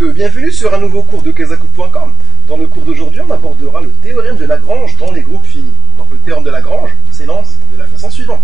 Bienvenue sur un nouveau cours de Kazaku.com. Dans le cours d'aujourd'hui, on abordera le théorème de Lagrange dans les groupes finis. Donc le théorème de Lagrange s'élance de la façon suivante.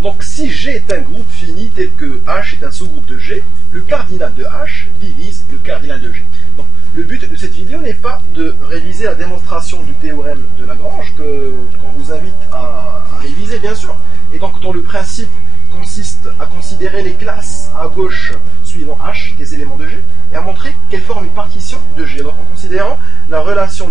Donc si G est un groupe fini tel que H est un sous-groupe de G, le cardinal de H divise le cardinal de G. Donc le but de cette vidéo n'est pas de réviser la démonstration du théorème de Lagrange, qu'on vous invite à, à réviser bien sûr. Et donc dans le principe consiste à considérer les classes à gauche suivant H des éléments de G et à montrer qu'elles forment une partition de G. Donc en considérant la relation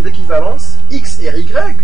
d'équivalence X et Y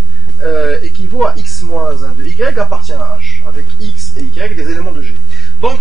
euh, équivaut à X moins 1 de Y appartient à H, avec X et Y des éléments de G. Donc,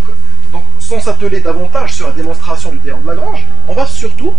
sans s'atteler davantage sur la démonstration du théorème de Lagrange, on va surtout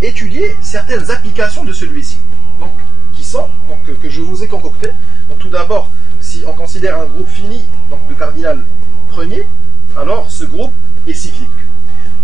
étudier certaines applications de celui-ci. Donc, qui sont, donc, que je vous ai concoctées. Donc tout d'abord, si on considère un groupe fini donc de cardinal premier, alors ce groupe est cyclique.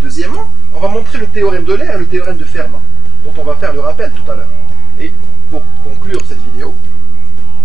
Deuxièmement, on va montrer le théorème de l'air et le théorème de Fermat, dont on va faire le rappel tout à l'heure. Et pour conclure cette vidéo,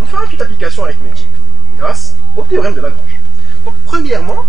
on fera une petite application arithmétique grâce au théorème de Lagrange. Donc, premièrement,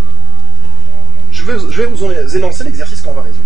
je vais, vous énoncer l'exercice qu'on va résoudre.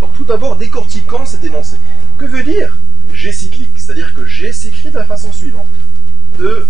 Donc, tout d'abord, décortiquant cet énoncé. Que veut dire G cyclique? C'est-à-dire que G s'écrit de la façon suivante. De,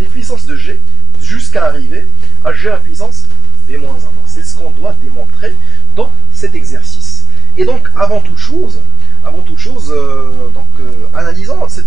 des puissances de G jusqu'à arriver à G à la puissance B-1. C'est ce qu'on doit démontrer dans cet exercice. Et donc, avant toute chose, avant toute chose, euh, donc, euh, analysant cette,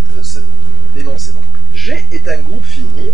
l'énoncé. G est un groupe fini,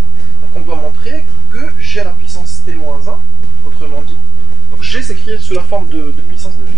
donc on doit montrer que G à la puissance T-1, autrement dit, donc G s'écrit sous la forme de, puissance de G,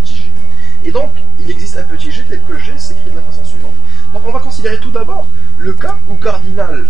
petit g. Et donc, il existe un petit g tel que G s'écrit de la façon suivante. Donc, on va considérer tout d'abord le cas où cardinal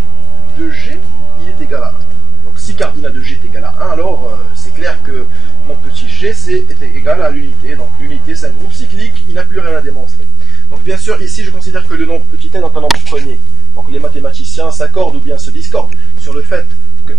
de G il est égal à 1. Donc si cardinal de G est égal à 1, alors euh, c'est clair que mon petit g est égal à l'unité. Donc l'unité c'est un groupe cyclique, il n'a plus rien à démontrer. Donc bien sûr ici je considère que le nombre petit n est un nombre premier. Donc les mathématiciens s'accordent ou bien se discordent sur le fait que 1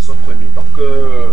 soit premier. Donc euh,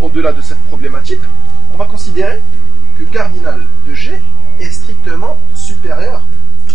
au-delà de cette problématique, on va considérer que cardinal de g est strictement supérieur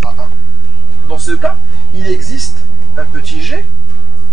à 1. Dans ce cas, il existe un petit g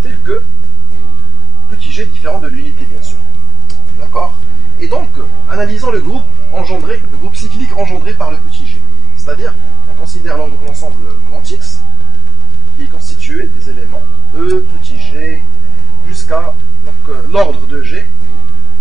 tel que petit g différent de l'unité, bien sûr. D'accord? Et donc, analysant le groupe engendré, le groupe cyclique engendré par le petit g. C'est-à-dire, on considère l'ensemble grand X, qui est constitué des éléments E, petit g, jusqu'à euh, l'ordre de g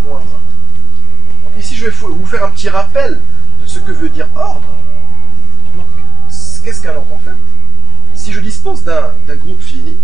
moins 1. Donc ici, je vais vous faire un petit rappel de ce que veut dire ordre. Donc, qu'est-ce qu'un ordre en fait? Si je dispose d'un groupe fini,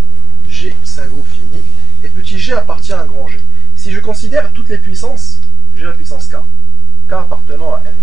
G c'est un groupe fini, et petit g appartient à un grand G. Si je considère toutes les puissances, G la puissance K, K appartenant à N.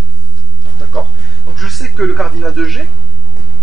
D'accord? Donc je sais que le cardinal de G,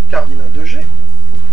cardinal de G,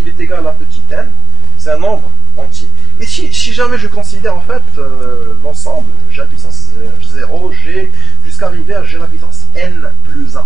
il est égal à petit n, c'est un nombre entier. Et si, jamais je considère en fait euh, l'ensemble, G la puissance 0, G, jusqu'à arriver à G la puissance n plus 1.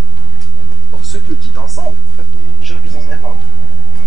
Donc ce petit ensemble, en fait, G la puissance n, pardon.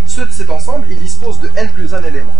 Ce, cet ensemble, il dispose de n plus 1 élément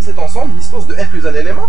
cet ensemble dispose de n plus un élément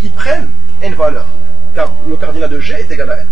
qui prennent n valeurs, car le cardinal de G est égal à n.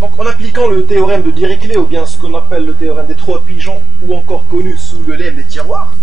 Donc en appliquant le théorème de Dirichlet, ou bien ce qu'on appelle le théorème des trois pigeons, ou encore connu sous le lemme des tiroirs,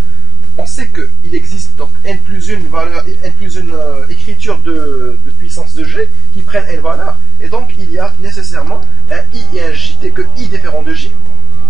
on sait qu'il existe donc n plus une valeur, n plus une euh, écriture de, puissance de G qui prennent n valeurs, et donc il y a nécessairement un i et un j, tel que i différent de j,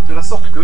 de la sorte que,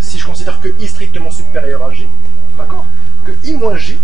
si je considère que i strictement supérieur à j, que i moins j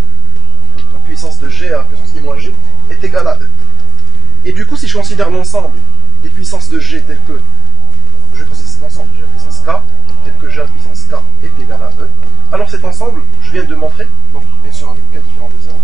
puissance de G à la puissance I moins G, est égale à E. Et du coup, si je considère l'ensemble des puissances de G telles que, je considère cet ensemble, G à la puissance K, tel que G à puissance K est égal à E, alors cet ensemble, je viens de montrer, donc bien sûr avec K différent de 0,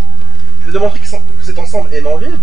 je viens de montrer que cet ensemble est non vide,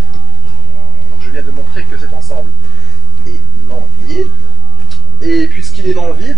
donc je viens de montrer que cet ensemble est non vide, et puisqu'il est non vide,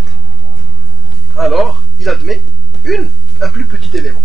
alors il admet une, un plus petit élément.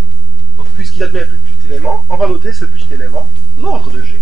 Puisqu'il admet un plus petit élément, on va noter ce petit élément, l'ordre de G,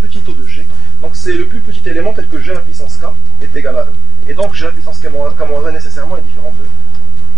petit O de G. Donc c'est le plus petit élément tel que G à la puissance K est égal à E. Et donc G à la puissance K moins 1 nécessairement est différent de E.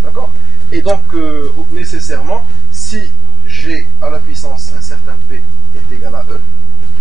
D'accord? Et donc euh, nécessairement, si G à la puissance un certain P est égal à E,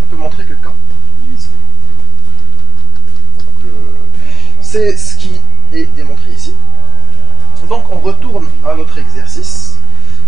on peut montrer que K divise E. C'est ce qui est démontré ici. Donc on retourne à notre exercice.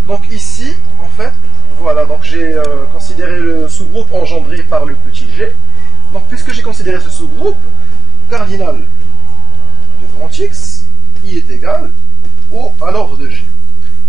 Donc ici, en fait, voilà, donc j'ai euh, considéré le sous-groupe engendré par le petit g. Donc puisque j'ai considéré ce sous-groupe, cardinal de grand X, I est égal au à l'ordre de G.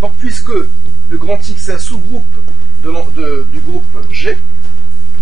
Donc puisque le grand X est un sous-groupe du groupe G,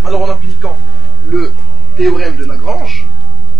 alors en appliquant le théorème de Lagrange,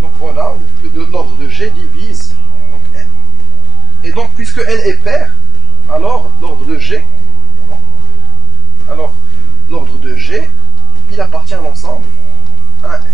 donc voilà, l'ordre de G divise donc N. Et donc puisque N est pair, alors l'ordre de G, alors l'ordre de G, il appartient à l'ensemble à N.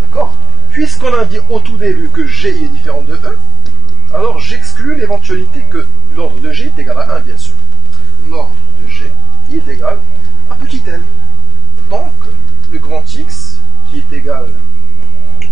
D'accord? Puisqu'on a dit au tout début que G est différent de E, alors j'exclus l'éventualité que l'ordre de G est égal à 1, bien sûr. L'ordre de G est égal à petit n. Donc, le grand X, qui est égal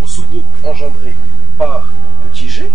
au sous-groupe engendré par petit g,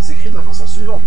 s'écrit de la façon suivante.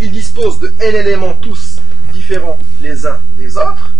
Il dispose de n éléments tous différents les uns des autres,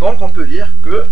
donc on peut dire que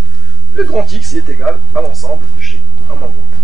le grand X est égal à l'ensemble G, à mon groupe.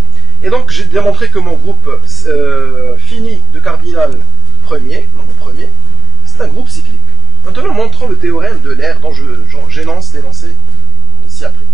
Et donc j'ai démontré que mon groupe euh, fini de cardinal premier, premier, c'est un groupe cyclique. Maintenant montrons le théorème de l'air dont j'énonce l'énoncé ci-après.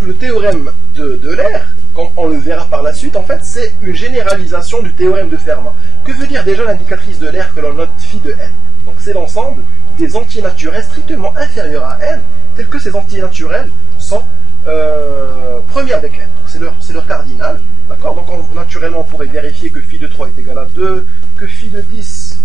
Le théorème de, de l'air, on le verra par la suite, en fait, c'est une généralisation du théorème de Fermat. Que veut dire déjà l'indicatrice de l'air que l'on note phi de n? Donc c'est l'ensemble des antinaturels strictement inférieurs à n, tels que ces antinaturels sont euh, premiers avec n. C'est leur, leur cardinal. D'accord? Donc naturellement, on pourrait vérifier que phi de 3 est égal à 2, que phi de 10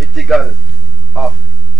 est égal à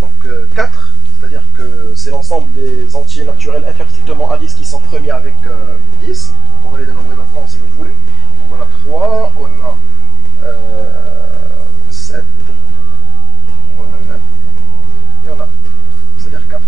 donc, 4, euh, c'est-à-dire que c'est l'ensemble des entiers naturels inférieurs strictement à 10 qui sont premiers avec 10. Euh, donc on va les dénombrer maintenant si vous voulez. On a 3, on a 7, on a 9, et on a c'est-à-dire 4.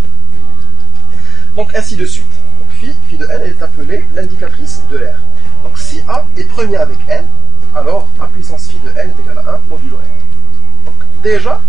Donc ainsi de suite. Donc phi, phi de n est appelée l'indicatrice de l'air. Donc si A est premier avec n, alors A puissance phi de n est égal à 1 modulo n. Donc déjà,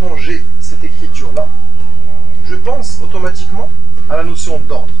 quand j'ai cette écriture-là, je pense automatiquement à la notion d'ordre.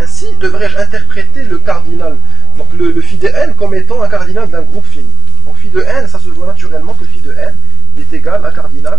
Ainsi, devrais-je interpréter le cardinal, donc le, phi de n, comme étant un cardinal d'un groupe fini. Donc phi de n, ça se voit naturellement que phi de n est égal à cardinal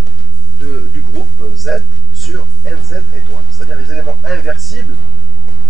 du groupe z sur nz étoile, c'est-à-dire les éléments inversibles,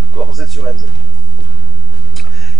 d'accord, z sur nz.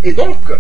Et donc,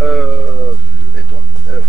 euh, étoile, euh,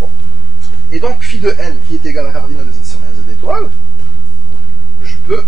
Et donc phi de n qui est égal à cardinal de z sur nz étoile, je peux,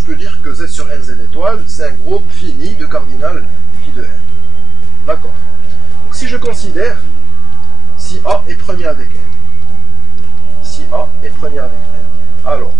je peux dire que z sur nz étoile, c'est un groupe fini de cardinal phi de n. D'accord. Donc si je considère si A est premier avec n, si A est premier avec n, alors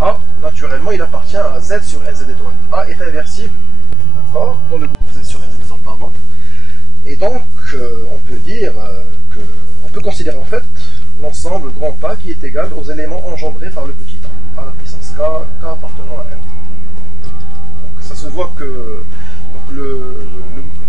A, naturellement, il appartient à z sur nz étoile. A est inversible, d'accord, dans le groupe z sur nz étoile, pardon. Et donc, euh, on peut dire euh, que, on peut considérer en fait l'ensemble grand A qui est égal aux éléments engendrés par le petit a, à la puissance k, k appartenant à n. Donc, ça se voit que le,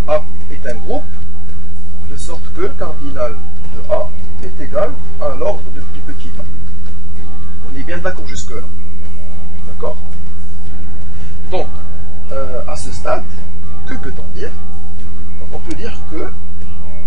A est un groupe, de sorte que cardinal de A est égal à l'ordre du petit a. On est bien d'accord jusque-là. D'accord? Donc, euh, à ce stade, que peut-on dire? Donc, on peut dire que,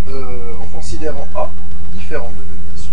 euh, en considérant A différent de E, bien sûr,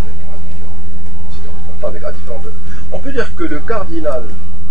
avec A différent avec A différent de E, on peut dire que le cardinal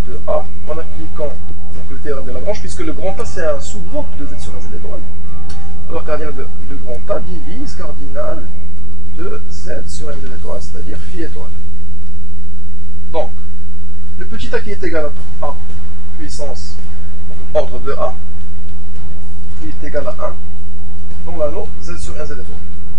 de A, en appliquant le théorème de Lagrange, puisque le grand A c'est un sous-groupe de Z sur Z étoile, alors cardinal de, grand A divise cardinal de Z sur Z étoile, c'est-à-dire phi étoile. Donc, le petit a qui est égal à a puissance, donc ordre de a, il est égal à 1 dans l'anneau z sur z étoile.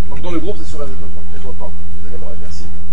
Donc dans le groupe z sur z étoile, étoile pardon, les éléments inversibles.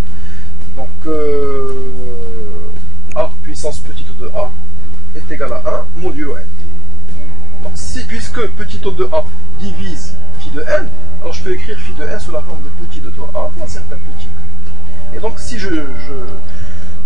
Donc euh, a puissance petit o de a est égal à 1 modulo n. Donc si, puisque petit o de a divise phi de n, alors je peux écrire phi de n sous la forme de petit de a pour un certain petit. Et donc si je, je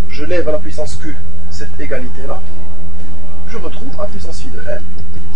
je lève à la puissance q cette égalité-là, je retrouve a puissance phi de n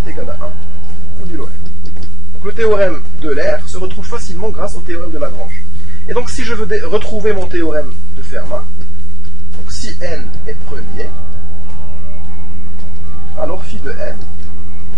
est égal à 1 modulo n. Donc le théorème de l'air se retrouve facilement grâce au théorème de Lagrange. Et donc si je veux retrouver mon théorème de Fermat, donc si n est premier, alors phi de n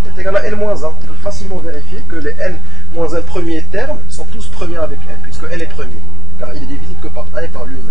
est égal à n-1. On peut facilement vérifier que les n-1 premiers termes sont tous premiers avec n, puisque n est premier, car il est divisible que par 1 et par lui-même.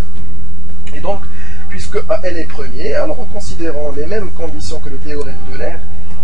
Et donc, puisque n est premier, alors en considérant les mêmes conditions que le théorème de l'air,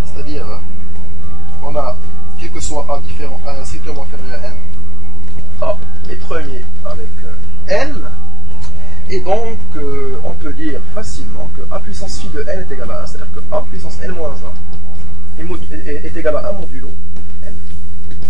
c'est-à-dire on a, quel que soit A différent, A strictement inférieur à N, A est premier avec euh, N, et donc euh, on peut dire facilement que A puissance phi de N est égal à 1, c'est-à-dire que A puissance N moins 1 est, égal à 1 modulo N.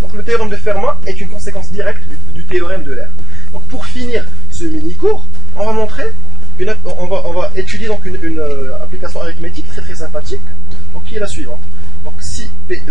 Donc le théorème de Fermat est une conséquence directe du, théorème de l'air. Donc pour finir ce mini-cours, on va montrer, on, va, étudier donc une, euh, application arithmétique très très sympathique, qui est la suivante? Donc si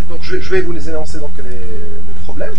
donc je, vais vous les énoncer donc les, le problème.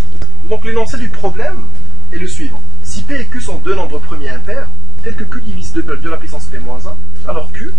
Donc l'énoncé du problème est le suivant. Si P et Q sont deux nombres premiers impairs, tels que Q divise de, de la puissance P-1, alors Q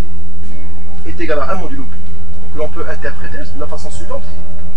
est égal à 1 modulo Q. Donc l'on peut interpréter de la façon suivante.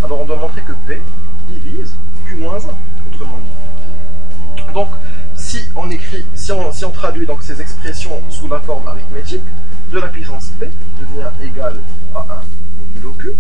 Alors on doit montrer que P divise Q-1, autrement dit. Donc si on écrit, si on, si on traduit donc ces expressions sous la forme arithmétique, de la puissance P devient égal à 1 modulo Q.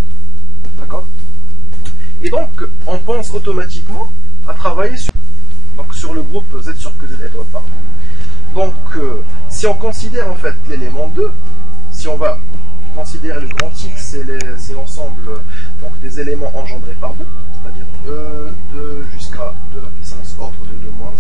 D'accord? Et donc on pense automatiquement à travailler sur, donc, sur le groupe Z sur QZ étoile par. Donc euh, si on considère en fait l'élément 2, si on va considérer le grand X, c'est l'ensemble des éléments engendrés par 2, c'est-à-dire E2 jusqu'à 2 la puissance ordre de 2 moins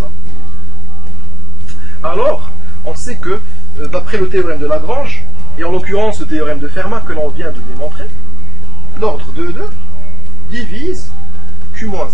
1. Alors, on sait que, euh, d'après le théorème de Lagrange, et en l'occurrence le théorème de Fermat que l'on vient de démontrer, l'ordre de 2 divise Q-1,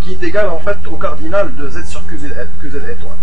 qui est égal en fait au cardinal de Z sur QZ, étoile.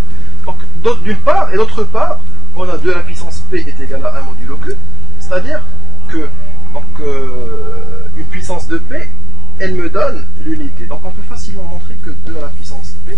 Donc, d'une part, et d'autre part, on a 2 la puissance P est égal à 1 modulo Q, c'est-à-dire que euh, une puissance de P, elle me donne l'unité. Donc on peut facilement montrer que 2 à la puissance P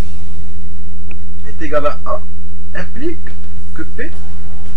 est égal à 1 implique que P,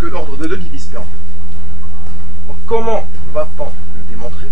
que l'ordre de 2 divise P en fait. Donc comment va-t-on le démontrer?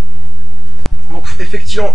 Donc effectuant,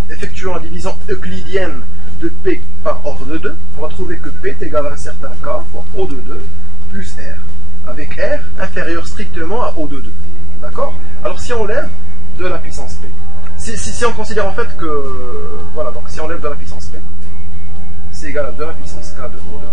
la division euclidienne de P par ordre de 2, on va trouver que P est égal à un certain K fois O de 2 plus R, avec R inférieur strictement à O de 2. D'accord? Alors si on lève de la puissance P, si, on considère en fait que, voilà, donc si on lève de la puissance P, c'est égal à 2 la puissance K de O2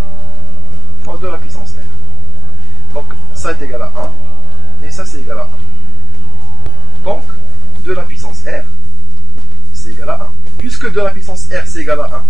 fois 2 la puissance R. Donc ça est égal à 1, et ça c'est égal à 1. Donc, 2 la puissance R, égal à 1. Puisque 2 la puissance R c'est égal à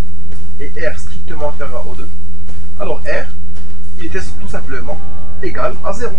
1, et R strictement inférieur à O2, alors R, il était tout simplement égal à 0.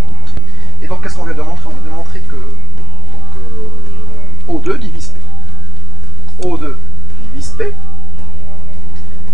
Et donc qu'est-ce qu'on vient de montrer? On vient de montrer que donc, euh, O2 divise P. O2 divise P.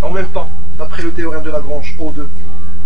En même temps, d'après le théorème de Lagrange, O2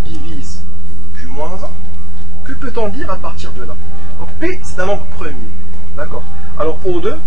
divise Q-1. Que peut-on dire à partir de là? Donc P, c'est un nombre premier. D'accord? Alors O2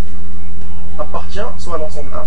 appartient soit à l'ensemble 1,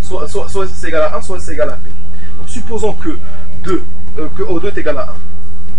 soit, c'est égal à 1, soit c'est égal à P. Donc supposons que, 2, euh, que O2 est égal à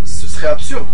1. Ce serait absurde,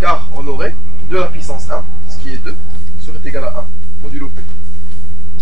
car on aurait 2 à la puissance 1, ce qui est 2, serait égal à 1, modulo P.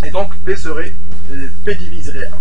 Et donc P serait, euh, P diviserait 1.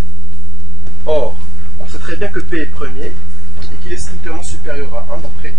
Or, on sait très bien que P est premier, et qu'il est strictement supérieur à 1 d'après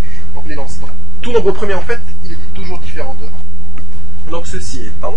l'énoncé. Donc, tout nombre premier, en fait, il est toujours différent de 1. Donc ceci étant,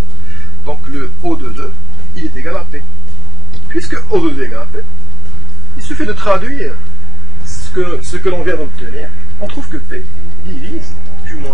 donc le O de 2, il est égal à P. Puisque O de 2 est égal à P, il suffit de traduire ce que, ce que l'on vient d'obtenir. On trouve que P divise Q-1.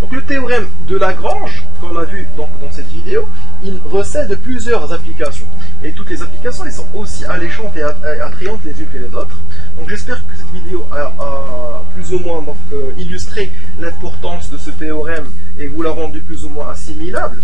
Donc le théorème de Lagrange, qu'on a vu donc, dans cette vidéo, il recèle de plusieurs applications. Et toutes les applications, elles sont aussi alléchantes et attrayantes les unes que les autres. Donc j'espère que cette vidéo a, plus ou moins donc, euh, illustré l'importance de ce théorème et vous l'a rendu plus ou moins assimilable.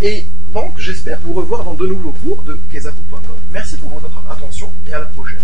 Et donc j'espère vous revoir dans de nouveaux cours de kezaku.com. Merci pour votre attention et à la prochaine.